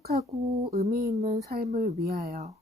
행복하고 의미 있는 삶을 위하여.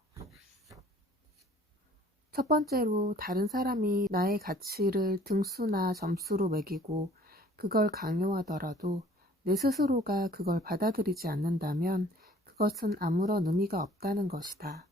첫 번째로 다른 사람이 나의 가치를 등수나 점수로 매기고 그걸 강요하더라도 내 스스로가 그걸 받아들이지 않는다면 그것은 아무런 의미가 없다는 것이다.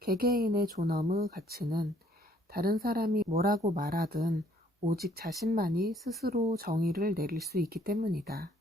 개개인의 존엄의 가치는 다른 사람이 뭐라고 말하든 오직 자신만이 스스로 정의를 내릴 수 있기 때문이다.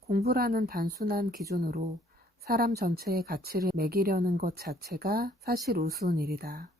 공부라는 단순한 기준으로 사람 전체의 가치를 매기려는 것 자체가 사실 우스운 일이다.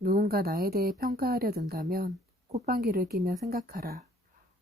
누군가 나에 대해 평가하려 든다면 콧방귀를 끼며 생각하라.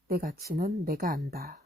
내 가치는 내가 안다.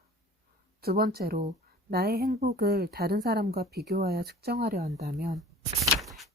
두 번째로 나의 행복을 다른 사람과 비교하여 측정하려 한다면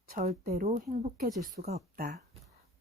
절대로 행복해질 수가 없다.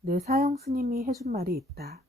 내 사형 스님이 해준 말이 있다.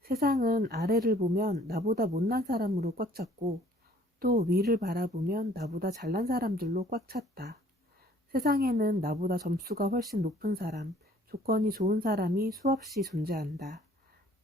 세상은 아래를 보면 나보다 못난 사람으로 꽉 찼고 또 위를 바라보면 나보다 잘난 사람들로 꽉 찼다. 세상에는 나보다 점수가 훨씬 높은 사람, 조건이 좋은 사람이 수없이 존재한다.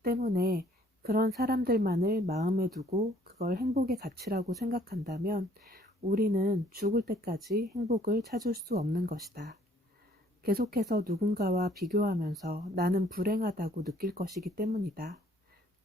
때문에 그런 사람들만을 마음에 두고 그걸 행복의 가치라고 생각한다면 우리는 죽을 때까지 행복을 찾을 수 없는 것이다. 계속해서 누군가와 비교하면서 나는 불행하다고 느낄 것이기 때문이다.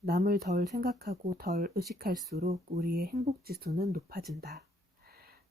남을 덜 생각하고 덜 의식할수록 우리의 행복 지수는 높아진다.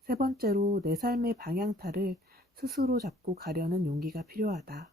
세 번째로 내 삶의 방향타를 스스로 잡고 가려는 용기가 필요하다.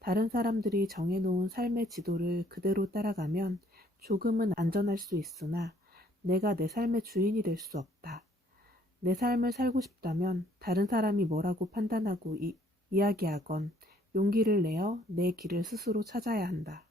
다른 사람들이 정해놓은 삶의 지도를 그대로 따라가면 조금은 안전할 수 있으나 내가 내 삶의 주인이 될 수 없다. 내 삶을 살고 싶다면 다른 사람이 뭐라고 판단하고 이, 이야기하건 용기를 내어 내 길을 스스로 찾아야 한다.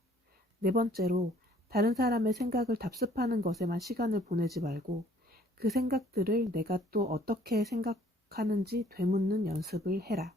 네 번째로 다른 사람의 생각을 답습하는 것에만 시간을 보내지 말고 그 생각들을 내가 또 어떻게 생각하는지 되묻는 연습을 해라.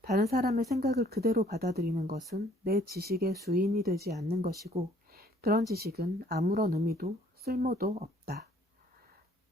다른 사람의 생각을 그대로 받아들이는 것은 내 지식의 주인이 되지 않는 것이고 그런 지식은 아무런 의미도 쓸모도 없다.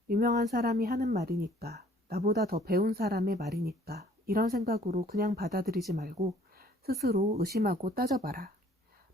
유명한 사람이 하는 말이니까, 나보다 더 배운 사람의 말이니까, 이런 생각으로 그냥 받아들이지 말고 스스로 의심하고 따져봐라.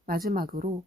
마지막으로,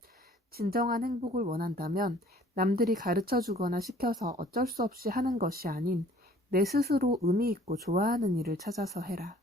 진정한 행복을 원한다면 남들이 가르쳐 주거나 시켜서 어쩔 수 없이 하는 것이 아닌 내 스스로 의미 있고 좋아하는 일을 찾아서 해라.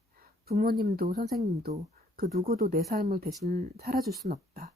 부모님도 선생님도 그 누구도 내 삶을 대신 살아줄 순 없다.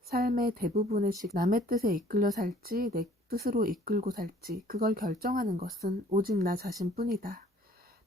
삶의 대부분의씩 남의 뜻에 이끌려 살지 내 뜻으로 이끌고 살지 그걸 결정하는 것은 오직 나 자신뿐이다.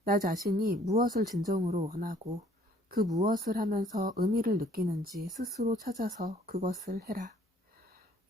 나 자신이 무엇을 진정으로 원하고 그 무엇을 하면서 의미를 느끼는지 스스로 찾아서 그것을 해라.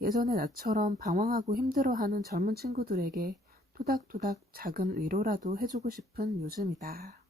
예전에 나처럼 방황하고 힘들어하는 젊은 친구들에게 토닥토닥 작은 위로라도 해주고 싶은 요즘이다.